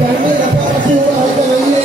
लगातार हुआ है रही है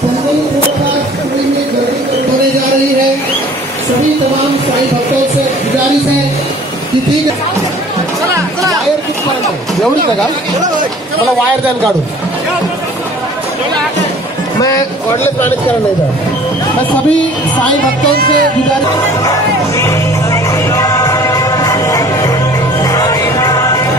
चंदन प्रकाश में गर्मी होने जा रही है। सभी तमाम साई भक्तों से गुजारिश है की ठीक वायर एवढीच का मला वायर द्याल काढून मैं वायरलेस मैनेज कर नहीं था मैं सभी साई भक्तों से गुजारिश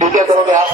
तो क्या करोगे आप,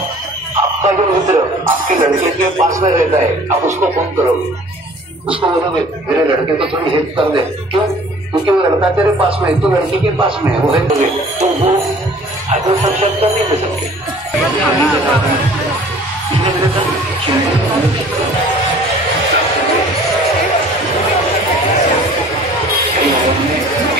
आपका जो मित्र आपके लड़के के पास में रहता है, आप उसको फ़ोन करोगे उसको बोलोगे मेरे लड़के को थोड़ी हेल्प कर दे। क्यों? क्योंकि वो लड़का तेरे पास में है तो लड़के के पास में है, वो हेल्प करोगे तो वो आगे साक्षात्कार नहीं दे सकते।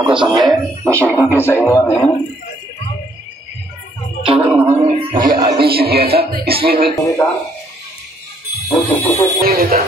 उनको समझाया मैं शिरडी के नहीं। हूँ केवल उन्होंने मुझे आदेश दिया था, इसलिए मैं तुम्हें कहा, वो चित्रकूट नहीं लेता।